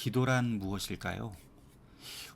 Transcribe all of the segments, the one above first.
기도란 무엇일까요?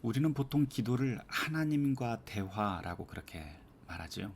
우리는 보통 기도를 하나님과 대화라고 그렇게 말하지요.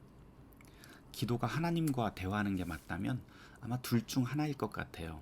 기도가 하나님과 대화하는 게 맞다면 아마 둘 중 하나일 것 같아요.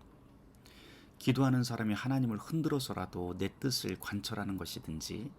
기도하는 사람이 하나님을 흔들어서라도 내 뜻을 관철하는 것이든지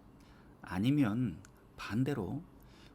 아니면 반대로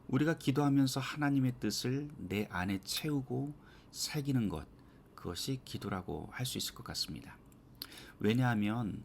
우리가 기도하면서 하나님의 뜻을 내 안에 채우고 새기는 것 그것이 기도라고 할 수 있을 것 같습니다. 왜냐하면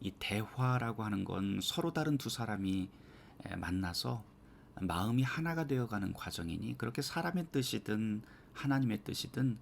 이 대화라고 하는 건 서로 다른 두 사람이 에, 만나서 마음이 하나가 되어가는 과정이니 그렇게 사람의 뜻이든 하나님의 뜻이든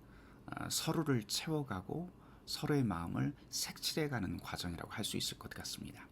어, 서로를 채워가고 서로의 마음을 색칠해가는 과정이라고 할 수 있을 것 같습니다.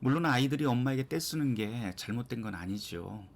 물론 아이들이 엄마에게 떼쓰는 게 잘못된 건 아니죠.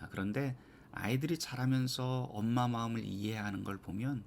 아, 그런데 아이들이 자라면서 엄마 마음을 이해하는 걸 보면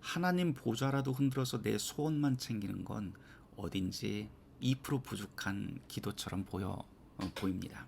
하나님 보좌라도 흔들어서 내 소원만 챙기는 건 어딘지 2% 부족한 기도처럼 보여 어, 보입니다.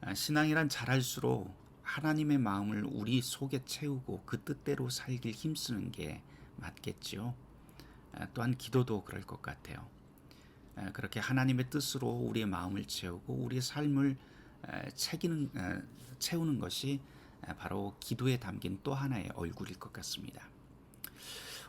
아, 신앙이란 자랄수록 하나님의 마음을 우리 속에 채우고 그 뜻대로 살길 힘쓰는 게 맞겠지요. 아, 또한 기도도 그럴 것 같아요. 아, 그렇게 하나님의 뜻으로 우리의 마음을 채우고 우리의 삶을 아, 채기는 아, 채우는 것이 아, 바로 기도에 담긴 또 하나의 얼굴일 것 같습니다.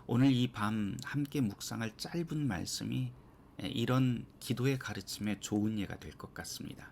오늘 이 밤 함께 묵상할 짧은 말씀이 이런 기도의 가르침에 좋은 예가 될 것 같습니다.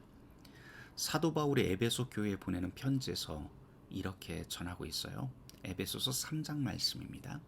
사도 바울이 에베소 교회에 보내는 편지에서 이렇게 전하고 있어요. 에베소서 3장 말씀입니다.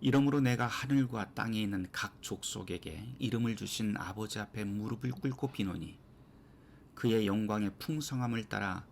이러므로 내가 하늘과 땅에 있는 각 족속에게 이름을 주신 아버지 앞에 무릎을 꿇고 비노니 그의 영광의 풍성함을 따라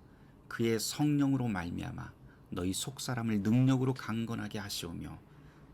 그의 성령으로 말미암아 너희 속 사람을 능력으로 강건하게 하시오며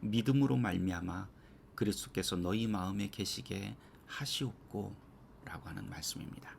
믿음으로 말미암아 그리스도께서 너희 마음에 계시게 하시옵고라고 하는 말씀입니다.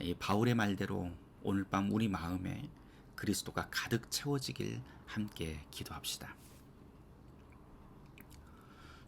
이 바울의 말대로 오늘 밤 우리 마음에 그리스도가 가득 채워지길 함께 기도합시다.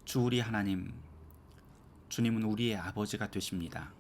주 우리 하나님, 주님은 우리의 아버지가 되십니다.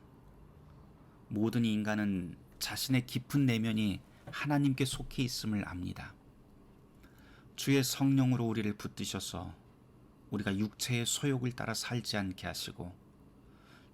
모든 인간은 자신의 깊은 내면이 하나님께 속해 있음을 압니다. 주의 성령으로 우리를 붙드셔서 우리가 육체의 소욕을 따라 살지 않게 하시고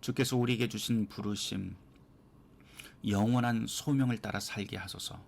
주께서 우리에게 주신 부르심, 영원한 소명을 따라 살게 하소서.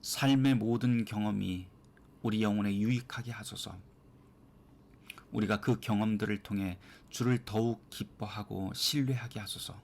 삶의 모든 경험이 우리 영혼에 유익하게 하소서. 우리가 그 경험들을 통해 주를 더욱 기뻐하고 신뢰하게 하소서.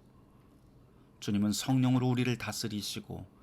주님은 성령으로 우리를 다스리시고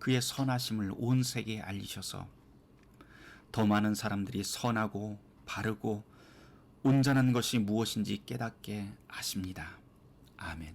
그의 선하심을 온 세계에 알리셔서 더 많은 사람들이 선하고 바르고 온전한 것이 무엇인지 깨닫게 하십니다. 아멘.